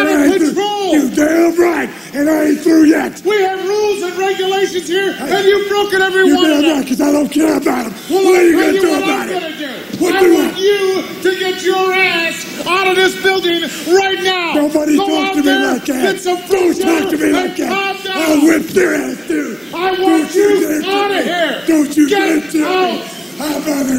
out I of ain't through. control. You damn right, and I ain't through yet. We have rules and regulations here, and you've broken every You one of them. them. right, because I don't care about them. Well, what are you going to do about I'm it? do. What I do want I- you to get your ass out of this building right now. Nobody Go talk to me there, like that. Get some Don't talk to me like that. I'll whip your ass, dude. I Don't want you out of here. Don't you Get dare to out. me. I'm rather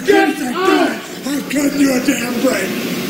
Get get out. I'm cutting you a damn break.